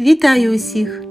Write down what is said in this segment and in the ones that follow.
Вітаю усіх!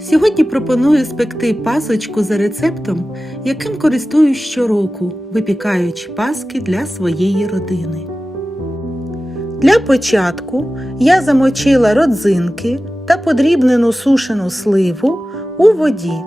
Сьогодні пропоную спекти пасочку за рецептом, яким користуюсь щороку, випікаючи паски для своєї родини. Для початку я замочила родзинки та подрібнену сушену сливу у воді.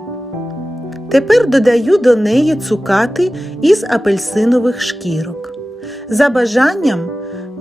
Тепер додаю до неї цукати із апельсинових шкірок. За бажанням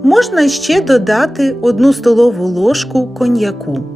можна ще додати 1 столову ложку коньяку.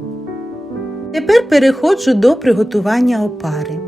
Тепер переходжу до приготування опари.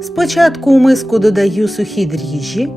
Спочатку у миску додаю сухі дріжджі,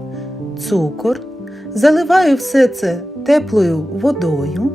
цукор, заливаю все це теплою водою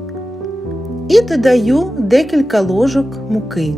і додаю декілька ложок муки.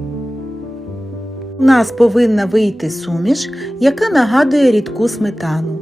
У нас повинна вийти суміш, яка нагадує рідку сметану.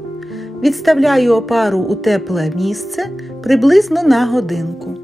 Відставляю опару у тепле місце приблизно на годинку.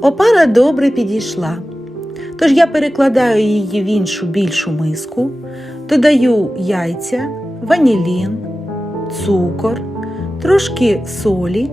Опара добре підійшла. Тож я перекладаю її в іншу більшу миску, додаю яйця, ванілін, цукор, трошки солі,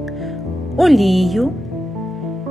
олію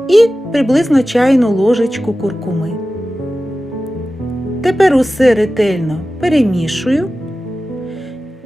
і приблизно чайну ложечку куркуми. Тепер усе ретельно перемішую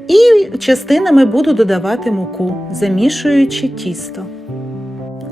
і частинами буду додавати муку, замішуючи тісто.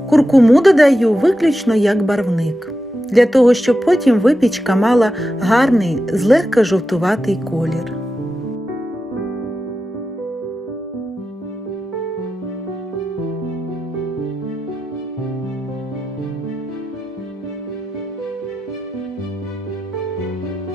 Куркуму додаю виключно як барвник для того, щоб потім випічка мала гарний, злегка жовтуватий колір.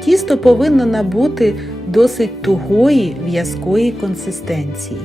Тісто повинно набути досить тугої в'язкої консистенції.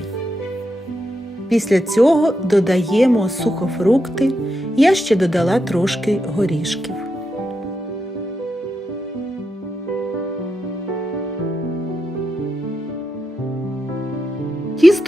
Після цього додаємо сухофрукти, я ще додала трошки горішків.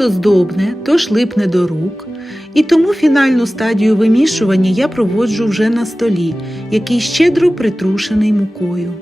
Тісто здобне, тож липне до рук, і тому фінальну стадію вимішування я проводжу вже на столі, який щедро притрушений мукою.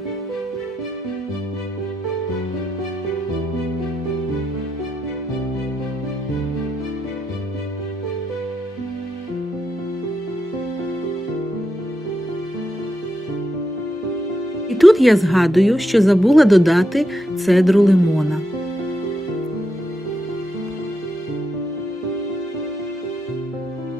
І тут я згадую, що забула додати цедру лимона.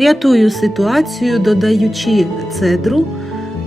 Рятую ситуацію, додаючи цедру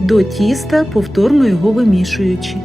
до тіста, повторно його вимішуючи.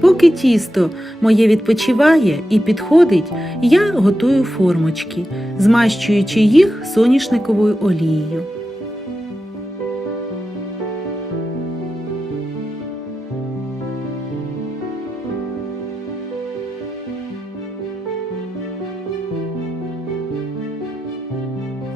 Поки тісто моє відпочиває і підходить, я готую формочки, змащуючи їх соняшниковою олією.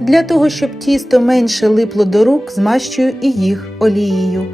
Для того, щоб тісто менше липло до рук, змащую і їх олією.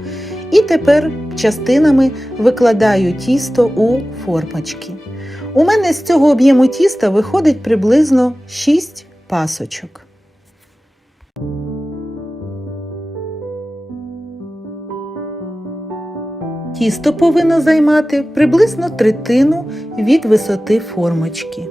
І тепер частинами викладаю тісто у формочки. У мене з цього об'єму тіста виходить приблизно 6 пасочок. Тісто повинно займати приблизно третину від висоти формочки.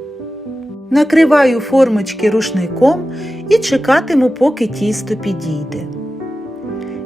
Накриваю формочки рушником і чекатиму, поки тісто підійде.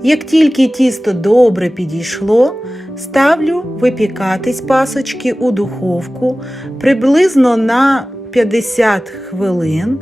Як тільки тісто добре підійшло, ставлю випікатись пасочки у духовку приблизно на 50 хвилин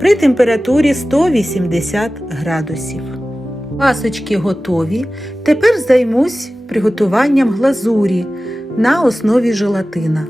при температурі 180 градусів. Пасочки готові. Тепер займусь приготуванням глазурі на основі желатина.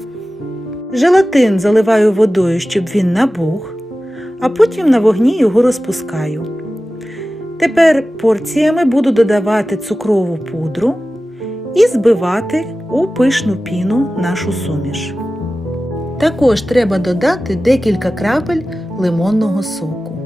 Желатин заливаю водою, щоб він набух, а потім на вогні його розпускаю. Тепер порціями буду додавати цукрову пудру і збивати у пишну піну нашу суміш. Також треба додати декілька крапель лимонного соку.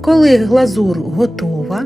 Коли глазур готова,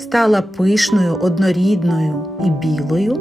стала пишною, однорідною і білою,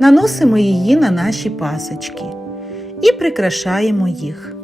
наносимо її на наші пасочки і прикрашаємо їх.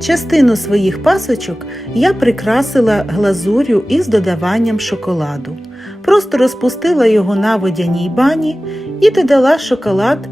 Частину своїх пасочок я прикрасила глазур'ю із додаванням шоколаду. Просто розпустила його на водяній бані і додала шоколад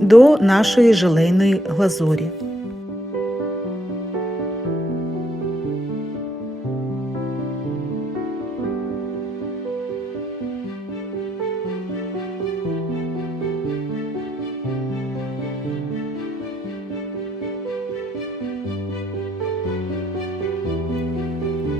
до нашої желейної глазурі.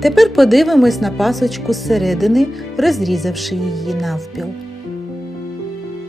Тепер подивимось на пасочку зсередини, розрізавши її навпіл.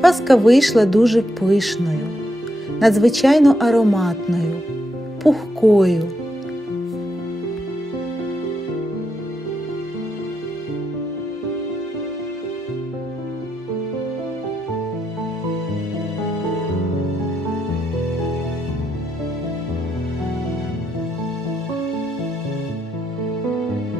Паска вийшла дуже пишною, надзвичайно ароматною, пухкою.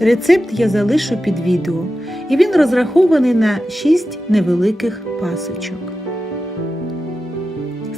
Рецепт я залишу під відео, і він розрахований на 6 невеликих пасочок.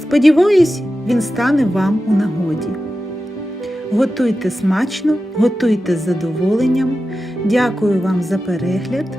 Сподіваюсь, він стане вам у нагоді. Готуйте смачно, готуйте з задоволенням. Дякую вам за перегляд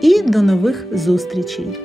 і до нових зустрічей!